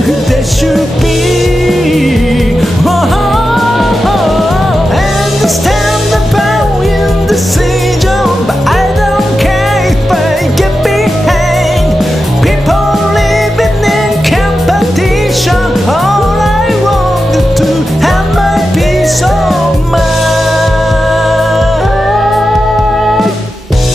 くて終